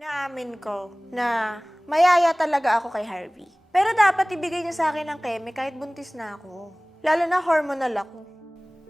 Naamin ko na mayaya talaga ako kay Harvey. Pero dapat ibigay niya sa akin ng keme kahit buntis na ako. Lalo na hormonal ako.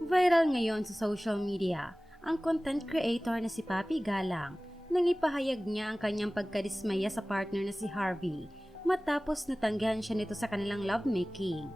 Viral ngayon sa social media ang content creator na si Papi Galang nang ipahayag niya ang kanyang pagkadismaya sa partner na si Harvey matapos natanggihan siya nito sa kanilang lovemaking.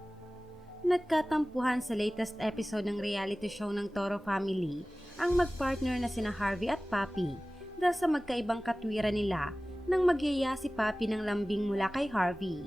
Nagkatampuhan sa latest episode ng reality show ng Toro Family ang magpartner na sina Harvey at Papi dahil sa magkaibang katwiran nila nang magyaya si Papi ng lambing mula kay Harvey.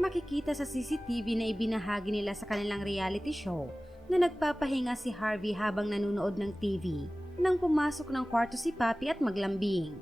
Makikita sa CCTV na ibinahagi nila sa kanilang reality show na nagpapahinga si Harvey habang nanonood ng TV nang pumasok ng kwarto si Papi at maglambing.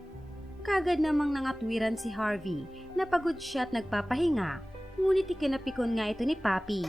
Kagad namang nangatwiran si Harvey na pagod siya at nagpapahinga, ngunit ikinapikon nga ito ni Papi.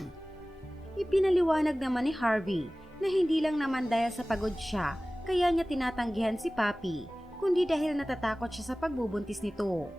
Ipinaliwanag naman ni Harvey na hindi lang naman dahil sa pagod siya kaya niya tinatanggihan si Papi, kundi dahil natatakot siya sa pagbubuntis nito.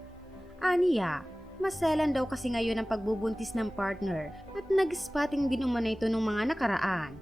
Aniya, maselan daw kasi ngayon ang pagbubuntis ng partner at nag-spotting din umano ito nung mga nakaraan.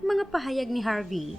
Mga pahayag ni Harvey,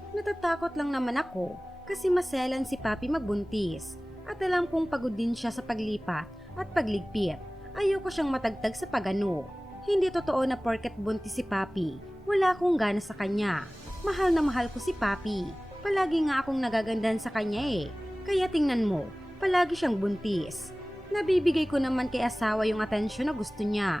Natatakot lang naman ako kasi maselan si Papi magbuntis at alam kong pagod din siya sa paglipat at pagligpit. Ayoko siyang matagtag sa pagano. Hindi totoo na porket buntis si Papi, wala akong gana sa kanya. Mahal na mahal ko si Papi. Palagi nga akong nagagandahan sa kanya eh. Kaya tingnan mo, palagi siyang buntis. Nabibigay ko naman kay asawa yung atensyon na gusto niya.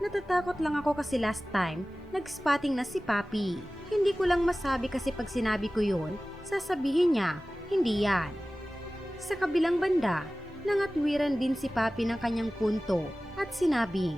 Natatakot lang ako kasi last time, nag-spotting na si Papi. Hindi ko lang masabi kasi pag sinabi ko yun, sasabihin niya, hindi yan. Sa kabilang banda, nangatwiran din si Papi ng kanyang punto at sinabing,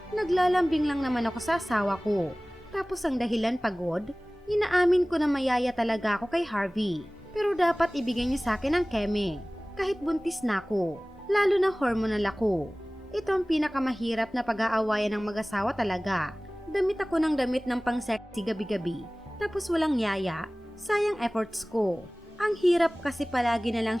Naglalambing lang naman ako sa asawa ko. Tapos ang dahilan pagod, inaamin ko na mayaya talaga ako kay Harvey. Pero dapat ibigay niya sa akin ang keme. Kahit buntis na ako, lalo na hormonal ako. Ito ang pinakamahirap na pag-aawayan ng mag-asawa talaga. Damit ako ng damit ng pang-sexy gabi-gabi, tapos walang yaya, sayang efforts ko. Ang hirap kasi palagi na lang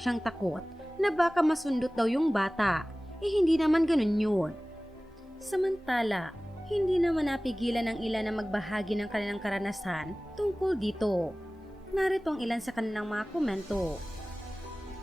siyang takot na baka masundot daw yung bata. Eh hindi naman ganun yun. Samantala, hindi naman napigilan ng ilan na magbahagi ng kanilang karanasan tungkol dito. Narito ang ilan sa kanilang mga komento.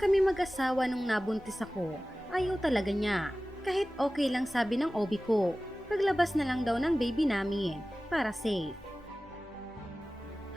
Kami mag-asawa nung nabuntis ako, ayaw talaga niya. Kahit okay lang sabi ng obi ko, paglabas na lang daw ng baby namin para safe.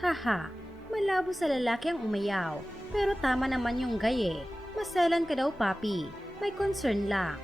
Haha, malabo sa lalaki ang umayaw, pero tama naman yung gay eh. Maselan ka daw papi, may concern lang.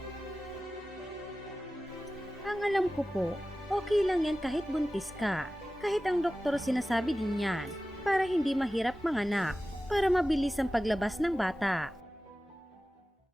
Ang alam ko po, okay lang yan kahit buntis ka. Kahit ang doktor sinasabi din yan, para hindi mahirap manganak, para mabilis ang paglabas ng bata.